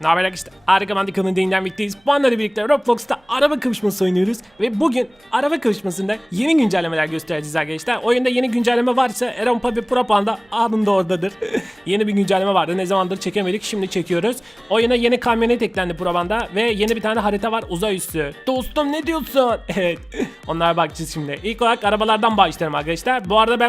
Ne haber arkadaşlar? Harika Bandika'nın değinden birlikteyiz. Bu anları birlikte Roblox'ta araba kavuşması oynuyoruz. Ve bugün araba kavuşmasında yeni güncellemeler göstereceğiz arkadaşlar. Oyunda yeni güncelleme varsa Eren Papi Pro Panda anında oradadır. yeni bir güncelleme vardı. Ne zamandır çekemedik. Şimdi çekiyoruz. Oyuna yeni kamyonet eklendi Pro Panda. Ve yeni bir tane harita var uzay üstü. Dostum ne diyorsun? Evet. Onlara bakacağız şimdi. İlk olarak arabalardan başlayalım arkadaşlar. Bu arada ben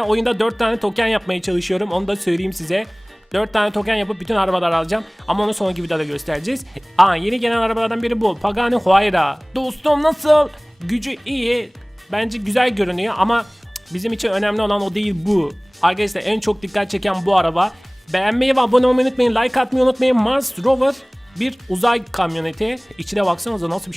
oyunda 4 tane token yapmaya çalışıyorum. Onu da söyleyeyim size. 4 tane token yapıp bütün arabaları alacağım. Ama onu sonraki videoda göstereceğiz. Aa yeni gelen arabalardan biri bu. Pagani Huayra. Dostum nasıl? Gücü iyi. Bence güzel görünüyor ama bizim için önemli olan o değil bu. Arkadaşlar en çok dikkat çeken bu araba. Beğenmeyi ve abone olmayı unutmayın. Like atmayı unutmayın. Mars Rover bir uzay kamyoneti. İçine baksanıza nasıl bir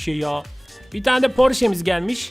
şey ya. Bir tane de Porsche'miz gelmiş.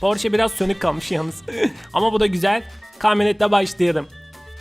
Porsche biraz sönük kalmış yalnız. Ama bu da güzel. Kamyonette başlayalım.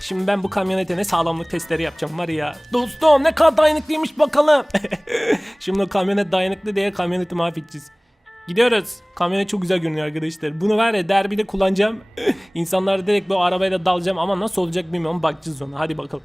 Şimdi ben bu kamyonete ne sağlamlık testleri yapacağım var ya. Dostum ne kadar dayanıklıymış bakalım. Şimdi o kamyonet dayanıklı diye kamyoneti mahvedeceğiz. Gidiyoruz. Kamyonet çok güzel görünüyor arkadaşlar. Bunu var ya derbide kullanacağım. İnsanlara direkt bu arabayla dalacağım ama nasıl olacak bilmiyorum. Bakacağız ona. Hadi bakalım.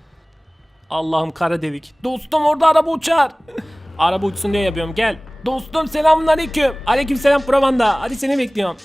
Allah'ım kara delik. Dostum orada araba uçar. araba uçsun diye yapıyorum. Gel. Dostum selamun aleyküm. Selam Provanda. Hadi seni bekliyorum.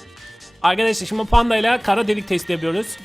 Arkadaşlar şimdi panda ile kara delik testi yapıyoruz.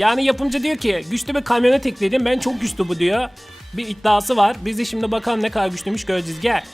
Yani yapımcı diyor ki güçlü bir kamyonet ekledim ben çok güçlü bu diyor. Bir iddiası var. Biz de şimdi bakalım ne kadar güçlüymüş göreceğiz gel.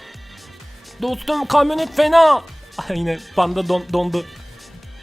Dostum kamyonet fena. Aynen panda don, dondu.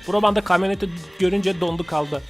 Bro banda kamyoneti görünce dondu kaldı.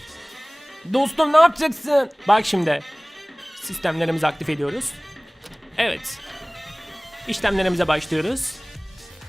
Dostum ne yapacaksın? Bak şimdi. Sistemlerimizi aktif ediyoruz. Evet. İşlemlerimize başlıyoruz.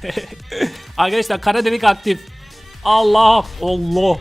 Arkadaşlar kara delik aktif. Allah Allah.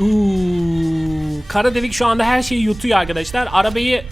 Uuu, kara delik şu anda her şeyi yutuyor arkadaşlar. Arabayı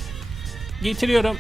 getiriyorum.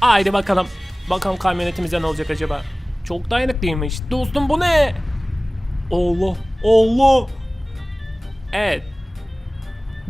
Haydi bakalım. Bakalım kamyonetimize ne olacak acaba? Çok dayanıklıymış. Dostum bu ne? Allah. Allah. Evet.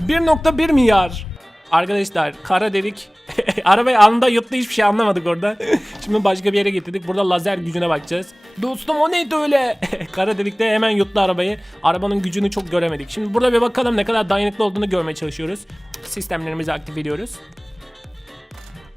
1.1 milyar. Arkadaşlar kara delik. Arabayı anında yuttu hiçbir şey anlamadık orada. Şimdi başka bir yere getirdik. Burada lazer gücüne bakacağız. Dostum o neydi öyle? kara delikte hemen yuttu arabayı. Arabanın gücünü çok göremedik. Şimdi burada bir bakalım ne kadar dayanıklı olduğunu görmeye çalışıyoruz. Sistemlerimizi aktif ediyoruz.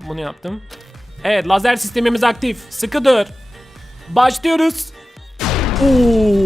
Bunu yaptım. Evet lazer sistemimiz aktif. Sıkı dur. Başlıyoruz. Oo.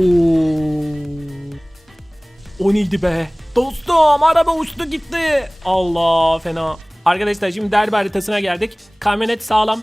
O neydi be? Dostum araba uçtu gitti. Allah fena. Arkadaşlar şimdi derbi haritasına geldik. Kamyonet sağlam.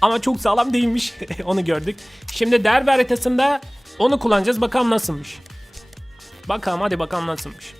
Ama çok sağlam değilmiş. onu gördük. Şimdi derbi haritasında onu kullanacağız. Bakalım nasılmış. Bakalım hadi bakalım nasılmış.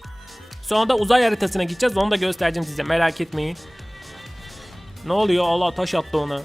Sonra da uzay haritasına gideceğiz. Onu da göstereceğim size merak etmeyin. Ne oluyor? Allah taş attı ona.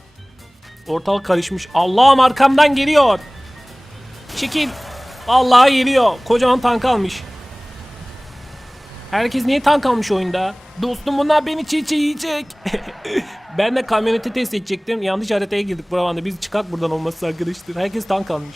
Ortalık karışmış. Allah'ım arkamdan geliyor. Çekil. Vallahi geliyor. Kocaman tank almış. Herkes niye tank almış oyunda? Dostum bunlar beni çiğ çiğ yiyecek. ben de kamyoneti test edecektim. Yanlış haritaya girdik buramanda. Biz çıkak buradan olması arkadaşlar. Herkes tank almış.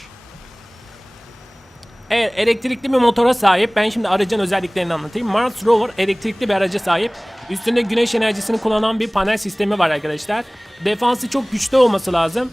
Evet elektrikli bir motora sahip. Ben şimdi aracın özelliklerini anlatayım. Mars Rover elektrikli bir araca sahip. Üstünde güneş enerjisini kullanan bir panel sistemi var arkadaşlar. Defansı çok güçlü olması lazım.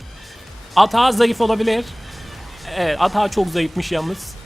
Atağı zayıf olabilir. Evet atağı çok zayıfmış yalnız.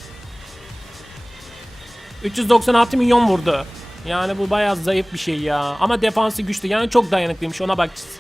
396 milyon vurdu. Yani bu bayağı zayıf bir şey ya. Ama defansı güçlü. Yani çok dayanıklıymış. Ona bakacağız.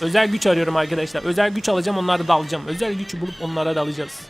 Özel güç arıyorum arkadaşlar. Özel güç alacağım onları da alacağım. Özel gücü bulup onlara da alacağız.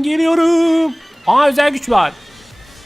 Geliyorum. Aa özel güç var.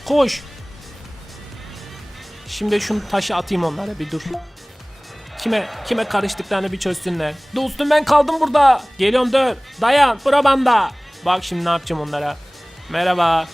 Koş. Şimdi şunu taşı atayım onlara bir dur. Kime kime karıştıklarını bir çözsünler. Dostum ben kaldım burada. Geliyorum dur. Dayan bura banda. Bak şimdi ne yapacağım onlara. Merhaba.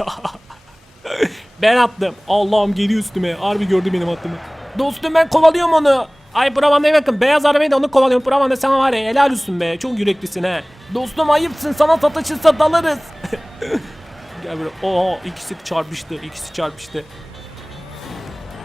ben attım. Allah'ım geliyor üstüme. Harbi gördü benim attığımı. Dostum ben kovalıyorum onu. Ay Bravan'a bakın. Beyaz arabayı da onu kovalıyorum. Bravan'a sana var ya helal olsun be. Çok yüreklisin he. Dostum ayıpsın. Sana sataşırsa dalarız. Gel buraya. Oo ikisi çarpıştı. İkisi çarpıştı.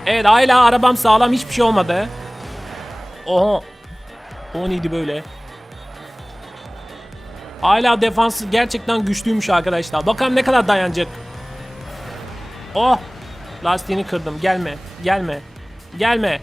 Evet hala arabam sağlam. Hiçbir şey olmadı. Oha. O neydi böyle? Hala defansı gerçekten güçlüymüş arkadaşlar. Bakalım ne kadar dayanacak. Oh! Lastiğini kırdım. Gelme. Gelme. Gelme.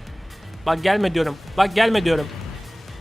Bak gelme diyorum. Bak gelme diyorum.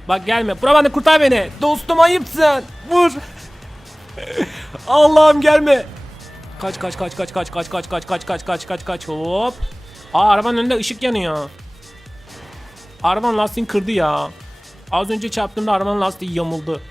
Bak gelme. Burabanı kurtar beni. Dostum ayıpsın. Vur. Allah'ım gelme. Kaç kaç kaç kaç kaç kaç kaç kaç kaç kaç kaç kaç kaç hop. Aa arabanın önünde ışık yanıyor. Arabanın lastiğini kırdı ya. Az önce çarptığımda arabanın lastiği yamuldu.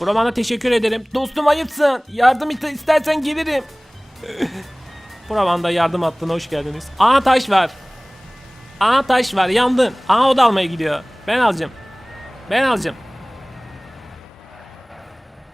Bura bana teşekkür ederim. Dostum ayıpsın. Yardım iste- istersen gelirim. Bura bana da yardım attığına hoş geldiniz. Aa taş var. Aa taş var yandın. Aa o da almaya gidiyor. Ben alacağım. Ben alacağım.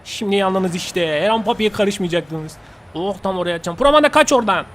Şimdi yandınız işte. Her an papiye karışmayacaktınız. Oh tam oraya atacağım. Provanda kaç oradan.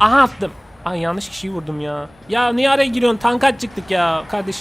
Aha attım. Ay yanlış kişiyi vurdum ya. Ya niye araya giriyorsun? Tanka çıktık ya kardeş.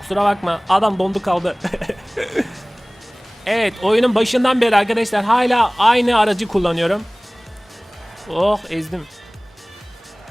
Kusura bakma. Adam dondu kaldı. evet oyunun başından beri arkadaşlar hala aynı aracı kullanıyorum. Oh ezdim.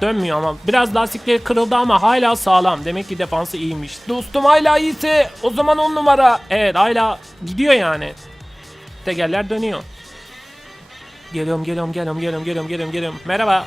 Dönmüyor ama. Biraz lastikleri kırıldı ama hala sağlam. Demek ki defansı iyiymiş. Dostum hala iyiyse o zaman on numara. Evet hala gidiyor yani. Tekerler dönüyor. Geliyorum geliyorum geliyorum geliyorum geliyorum geliyorum geliyorum. Merhaba.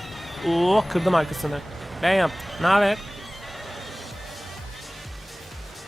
Oo kırdım arkasını. Ben yaptım. Ne haber?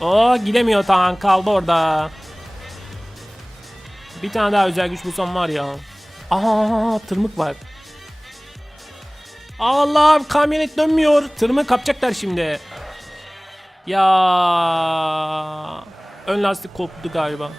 Oo gidemiyor tank kaldı orada. Bir tane daha özel güç bulsam var ya. Aha tırmık var. Allah'ım kamyonet dönmüyor. Tırmığı kapacaklar şimdi. Ya ön lastik koptu galiba.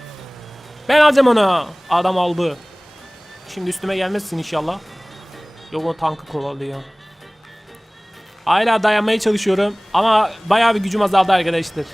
Ben alacağım onu. Adam aldı. Şimdi üstüme gelmezsin inşallah. Yok o tankı kovalıyor. Hala dayanmaya çalışıyorum ama bayağı bir gücüm azaldı arkadaşlar.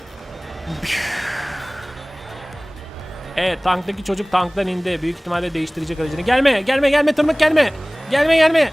Evet tanktaki çocuk tanktan indi. Büyük ihtimalle değiştirecek aracını. Gelme gelme gelme tırmık gelme. Gelme gelme.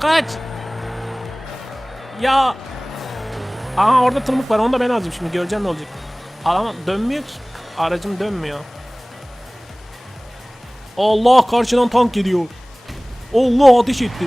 Kaç. Ya. Aha orada tırmık var onu da ben alacağım şimdi göreceğim ne olacak. Ama dönmüyor ki. Aracım dönmüyor. Allah karşıdan tank geliyor. Allah ateş etti.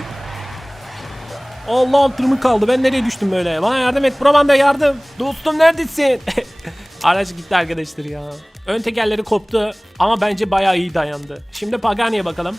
Allah'ım tırmık kaldı. Ben nereye düştüm böyle? Bana yardım et. Probanda yardım. Dostum neredesin? Araç gitti arkadaşlar ya. Ön tekerleri koptu ama bence bayağı iyi dayandı. Şimdi Pagani'ye bakalım.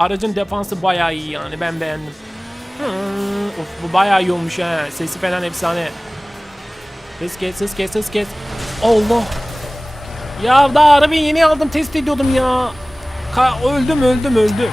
Aracın defansı bayağı iyi yani. Ben beğendim. Hmm, of, bu bayağı iyi olmuş ha. Sesi falan efsane. Hız kes, hız kes, hız kes. Allah. Ya daha arabayı yeni aldım test ediyordum ya. Ka- öldüm öldüm öldüm.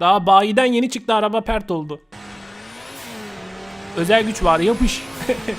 Daha bayiden yeni çıktı araba pert oldu. Özel güç var yapış.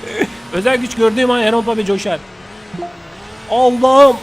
Özel güç gördüğüm an Erol Pape coşar. Allah'ım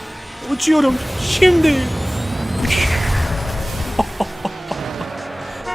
uçuyorum şimdi.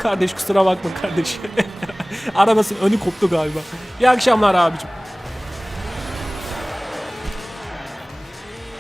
kardeş kusura bakma kardeş. Arabasının önü koptu galiba. İyi akşamlar abicim.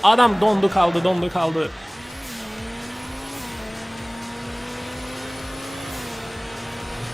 Adam dondu kaldı dondu kaldı.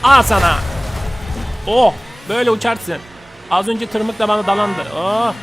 Al sana. Oh böyle uçarsın. Az önce tırmık da bana dalandı. Oh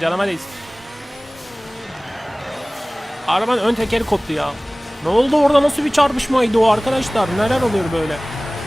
canıma değsin. Arabanın ön tekeri koptu ya. Ne oldu orada nasıl bir çarpışmaydı o arkadaşlar? Neler oluyor böyle?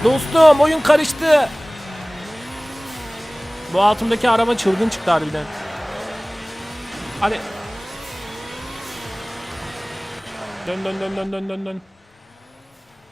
Dostum oyun karıştı. Bu altımdaki araba çılgın çıktı harbiden. Hadi. Dön dön dön dön dön dön dön.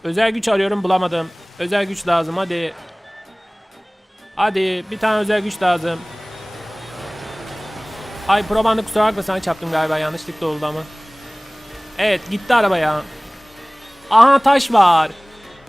Özel güç arıyorum bulamadım. Özel güç lazım hadi. Hadi bir tane özel güç lazım. Ay probandı kusura bakma sana çarptım galiba yanlışlıkla oldu ama. Evet gitti araba ya. Aha taş var.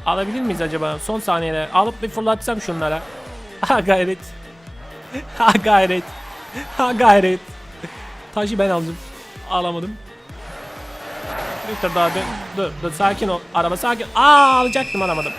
Alabilir miyiz acaba? Son saniyede alıp bir fırlatsam şunlara. Ha gayret. Ha gayret. Ha gayret. Taşı ben aldım. Alamadım. Bir tur daha dön. Dur, dur sakin ol. Araba sakin. Aa alacaktım alamadım.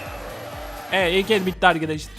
Evet ilk el bitti arkadaşlar.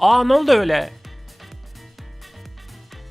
Aa ne oldu öyle?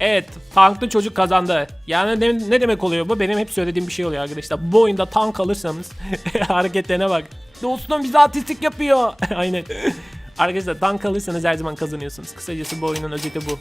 Evet tanklı çocuk kazandı. Yani ne, ne demek oluyor bu? Benim hep söylediğim bir şey oluyor arkadaşlar. Bu oyunda tank alırsanız hareketlerine bak. Dostum bize artistik yapıyor. Aynen. arkadaşlar tank alırsanız her zaman kazanıyorsunuz. Kısacası bu oyunun özeti bu.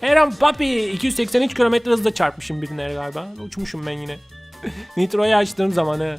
Her an papi 283 km hızla çarpmışım birine galiba. Uçmuşum ben yine. Nitro'yu açtığım zaman he.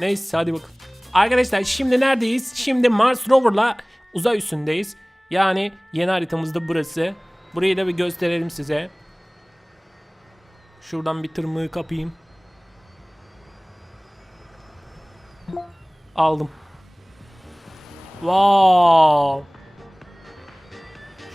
Neyse hadi bakalım. Arkadaşlar şimdi neredeyiz? Şimdi Mars Rover'la uzay üstündeyiz. Yani yeni haritamızda burası. Burayı da bir gösterelim size. Şuradan bir tırmığı kapayım. Aldım. Wow.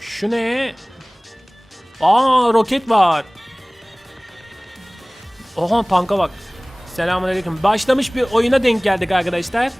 Şu ne? Aa roket var. Oha tanka bak. Selamünaleyküm. Başlamış bir oyuna denk geldik arkadaşlar.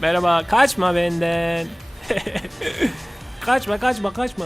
Merhaba. Kaçma benden. kaçma kaçma kaçma.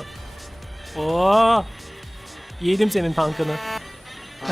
Oo. Yedim senin tankını.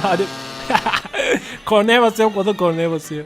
Hadi. kornaya basıyorum o da kornaya basıyor.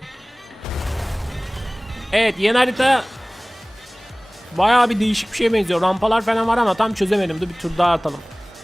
Evet yeni harita Bayağı bir değişik bir şey benziyor. Rampalar falan var ama tam çözemedim. Dur bir tur daha atalım.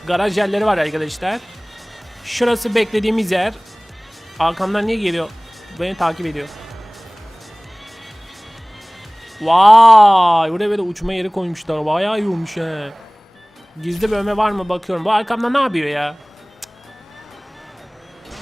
Garaj yerleri var arkadaşlar. Şurası beklediğimiz yer. Arkamdan niye geliyor? Beni takip ediyor. Vay, buraya böyle uçma yeri koymuşlar. Bayağı iyi olmuş he. Gizli bölme var mı bakıyorum. Bu arkamda ne yapıyor ya?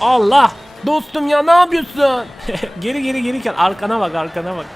Allah! Dostum ya ne yapıyorsun? geri geri geri gel. Arkana bak, arkana bak.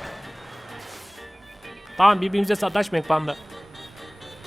Tamam birbirimize sataşmayın panda.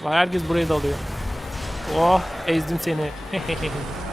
Vay herkes burayı da alıyor. Oh ezdim seni.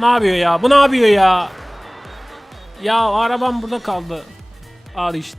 ne yapıyor ya? Bu ne yapıyor ya? Ya arabam burada kaldı. Al işte.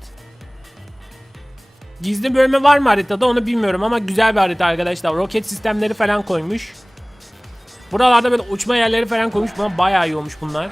Gizli bölme var mı haritada onu bilmiyorum ama güzel bir harita arkadaşlar. Roket sistemleri falan koymuş. Buralarda böyle uçma yerleri falan koymuş. Buna bayağı iyi olmuş bunlar.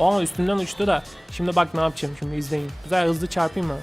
Aa üstünden uçtu da. Şimdi bak ne yapacağım şimdi izleyin. Güzel hızlı çarpayım mı?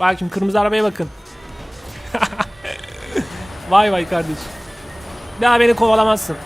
Bak şimdi kırmızı arabaya bakın. vay vay kardeş. Daha beni kovalamazsın.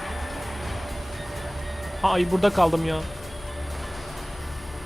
Ay burada kaldım ya.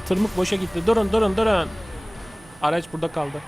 Tırmık boşa gitti. Durun durun durun. Araç burada kaldı.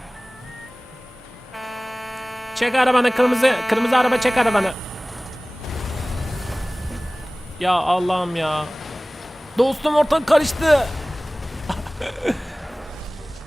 Çek arabanı kırmızı kırmızı araba çek arabanı. Ya Allah'ım ya. Dostum ortak karıştı.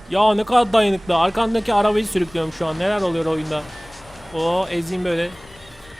ya ne kadar dayanıklı. Arkandaki arabayı sürüklüyorum şu an. Neler oluyor oyunda? O ezeyim böyle.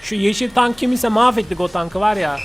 Şu yeşil tank kiminse mahvettik o tankı var ya.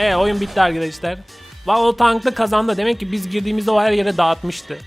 E oyun bitti arkadaşlar. Va o tankta kazandı. Demek ki biz girdiğimizde o her yere dağıtmıştı.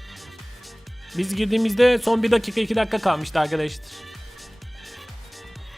Biz girdiğimizde son bir dakika iki dakika kalmıştı arkadaşlar.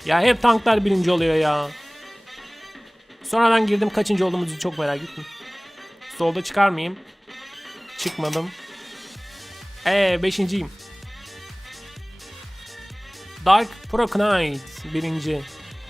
Ya hep tanklar birinci oluyor ya. Sonradan girdim kaçıncı olduğumuzu çok merak ettim. Solda çıkar mıyım? Çıkmadım. Eee beşinciyim. Dark Pro Knight birinci.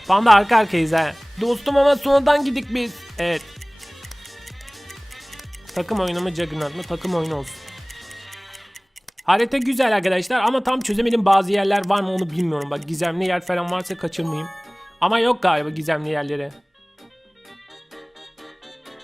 Panda arka arkayız ha. Dostum ama sonradan gidik biz. Evet. Takım oyunu mu Juggernaut mı? Takım oyunu olsun. Harita güzel arkadaşlar ama tam çözemedim bazı yerler var mı onu bilmiyorum. Bak gizemli yer falan varsa kaçırmayayım. Ama yok galiba gizemli yerleri.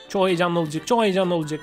Çok heyecanlı olacak. Çok heyecanlı olacak.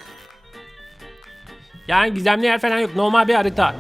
Yani gizemli yer falan yok. Normal bir harita.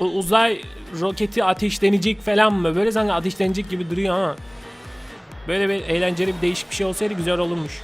O uzay roketi ateşlenecek falan mı? Böyle sanki ateşlenecek gibi duruyor ama. Böyle bir eğlenceli bir değişik bir şey olsaydı güzel olurmuş.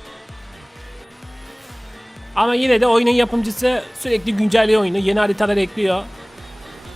Ama yine de oyunun yapımcısı sürekli güncelliyor oyunu. Yeni haritalar ekliyor.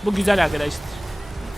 Bu güzel arkadaşlar.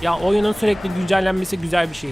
Ya oyunun sürekli güncellenmesi güzel bir şey.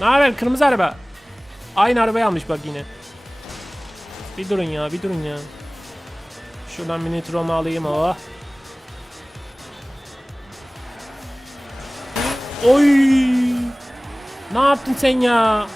Ne haber kırmızı araba? Aynı arabayı almış bak yine. Bir durun ya, bir durun ya. Şuradan bir nitromu alayım oh. Oy! Ne yaptın sen ya?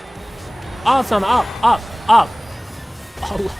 Al sana al, al, al. Allah.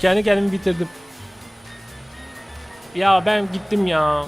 Kendi kendimi bitirdim. Ya ben gittim ya.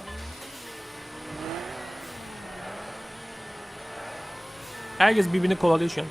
Herkes birbirini kovalıyor şu an.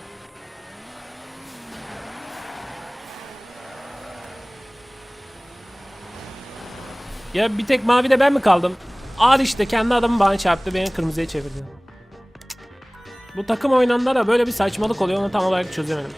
Ya bir tek mavi de ben mi kaldım? Al işte kendi adamı bana çarptı beni kırmızıya çevirdi. Bu takım oynanında da böyle bir saçmalık oluyor onu tam olarak çözemedim.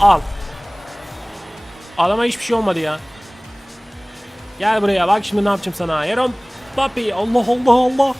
Al. Adama hiçbir şey olmadı ya. Gel buraya bak şimdi ne yapacağım sana. Aaron Papi Allah Allah Allah.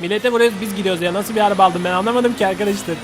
Millete buraya biz gidiyoruz ya. Nasıl bir araba aldım ben anlamadım ki arkadaşlar.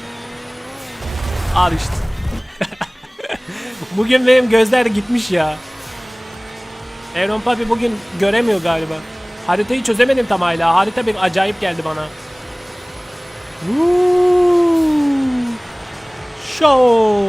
Al işte. bugün benim gözler gitmiş ya. Aaron Papi bugün göremiyor galiba. Haritayı çözemedim tam hala. Harita bir acayip geldi bana. Show.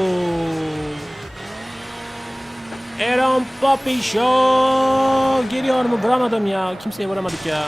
Aaron Papi Show. Geliyor mu? Vuramadım ya. Kimseye vuramadık ya.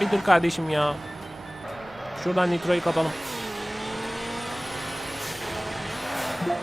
Bir dur kardeşim ya. Şuradan nitroyu katalım.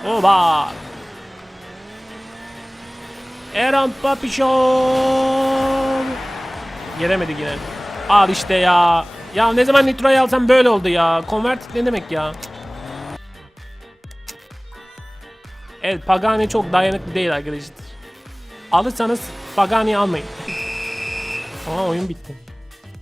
Oba. Aaron Papi Show. Gelemedik yine. Al işte ya. Ya ne zaman Nitro'yu alsam böyle oldu ya. Convert ne demek ya? Evet Pagani çok dayanıklı değil arkadaşlar. Alırsanız Pagani'yi almayın. Aa oyun bitti.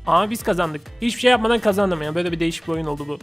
Aa biz kazandık. Hiçbir şey yapmadan kazandım ya. Böyle bir değişik bir oyun oldu bu.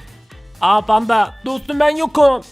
Aa panda. Dostum ben yokum.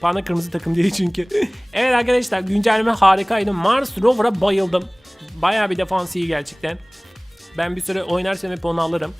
Panda kırmızı takım değil çünkü. evet arkadaşlar güncelleme harikaydı. Mars Rover'a bayıldım. Bayağı bir defans iyi gerçekten. Ben bir süre oynarsam hep onu alırım.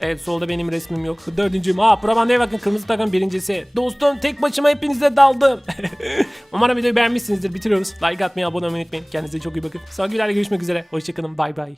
Evet solda benim resmim yok. Dördüncüyüm. Aa Probanda'ya bakın kırmızı takım birincisi. Dostum tek başıma hepinize daldım. Umarım videoyu beğenmişsinizdir. Bitiriyoruz. Like atmayı, abone olmayı unutmayın. Kendinize çok iyi bakın. Sonraki videoda görüşmek üzere. Hoşçakalın. Bay bay.